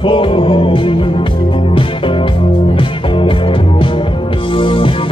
Fall.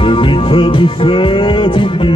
The that you said to me,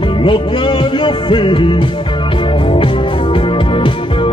the look on your face,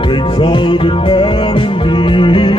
brings out the man in me.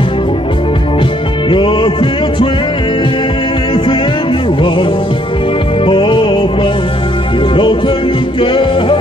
You're twins in your eyes, oh, love, the closer you.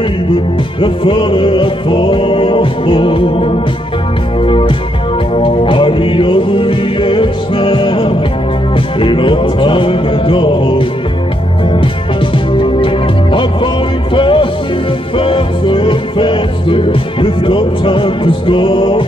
Baby, the further. I'm falling faster and faster and faster with no time to stop.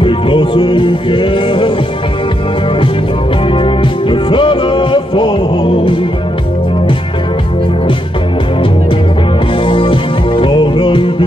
The closer you get,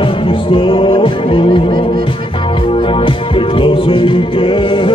time to stop. The closer you get,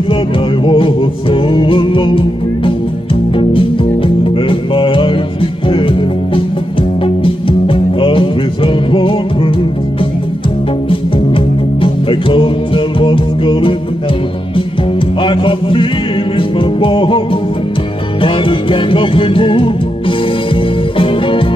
not together, I was so alone. And my eyes became a prison word. I can't tell what's going on. I can't feel in my bones by the gang of the moon.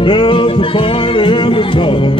There's a fire in the night.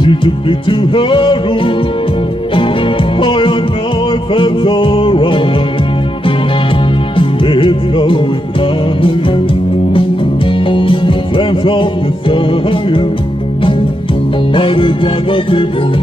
She took me to her room. Oh, yeah, now it felt so right. It's going higher. The flames of desire by the gang of the moon.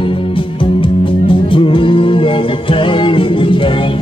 A fire in the night.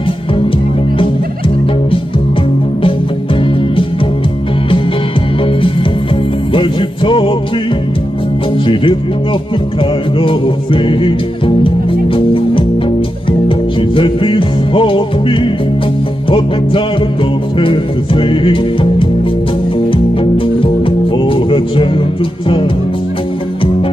Well, she told me she didn't know the kind of thing. Said, please hold me, hold me tight and don't say. Oh, her gentle touch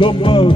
so much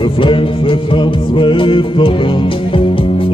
The flames that shall swept up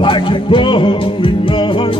Like a burning light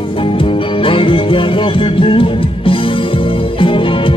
By the dawn of the moon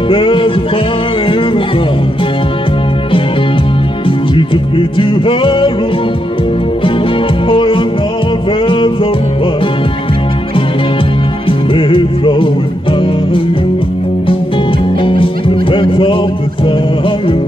There's a fire in the night took me to her room Oh, your felt so right They flowing high The flames of desire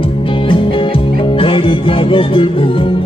By the dawn of the moon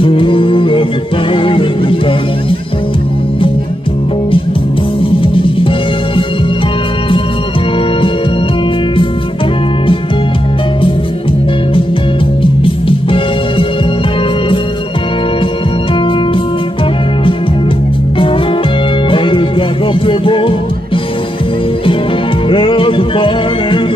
Ooh, there's a fire in the night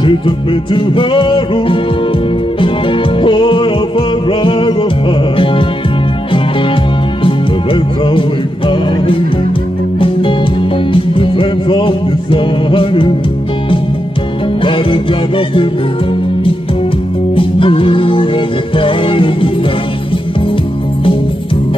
She took me to her room. Felt right up high. The flames are igniting The flames of desire By the dawn of the moon. A fire in the night.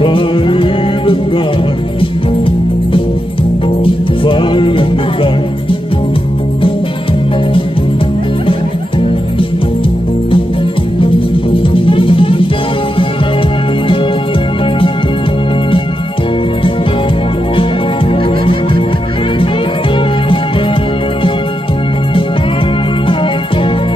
Fire the night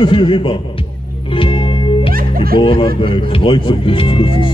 Tennessee River, geboren an der Kreuzung des Flusses.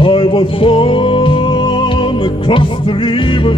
I was born across the river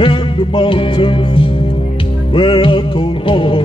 in the mountains where I call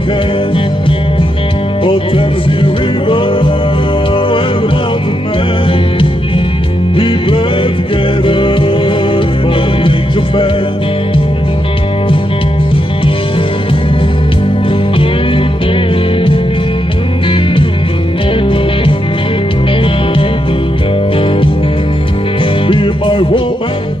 woman,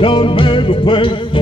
down Maple Place,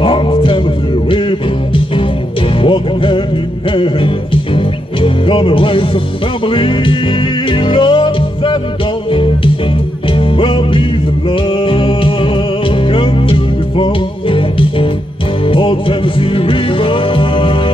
on the Tennessee River, walking hand in hand. Gonna raise a family, loves and dogs. Well, peace and love come to the flow. Old Tennessee River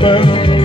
by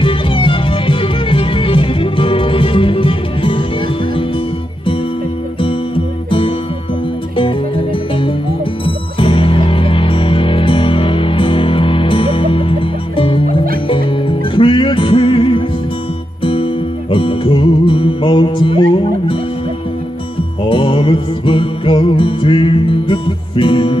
field.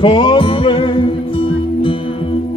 Cornbread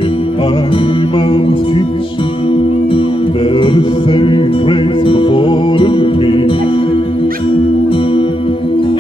in my kitchen, better say grace before the meal.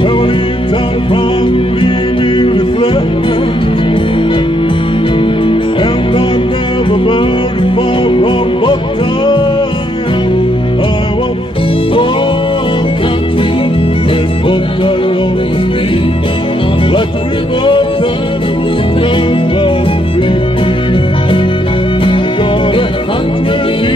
Heavenly time from this land, and I'm never very far from Bucktown. I was born Like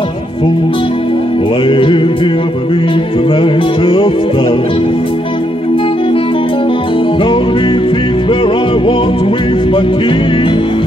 at full Laying here beneath stars No need is where I want to waste my keys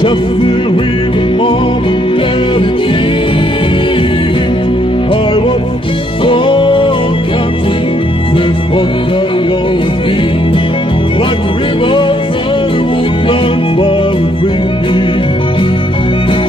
just the mom and daddy teeth. I was born country, that's what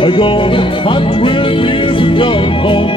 I got a hundred years home,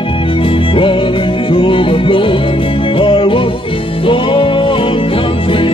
running to the blood. I was born country,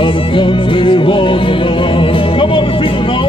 and the country alive. Come on, the people now.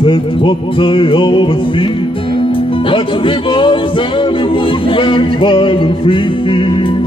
That's what I always and free.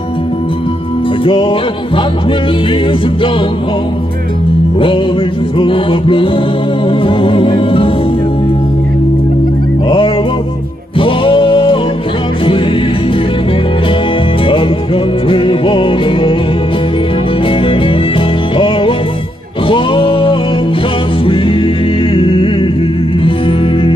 I got a hundred years of down home, rolling through the blue.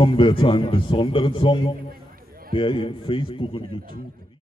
Kommen wir zu einem besonderen Song, der in Facebook und YouTube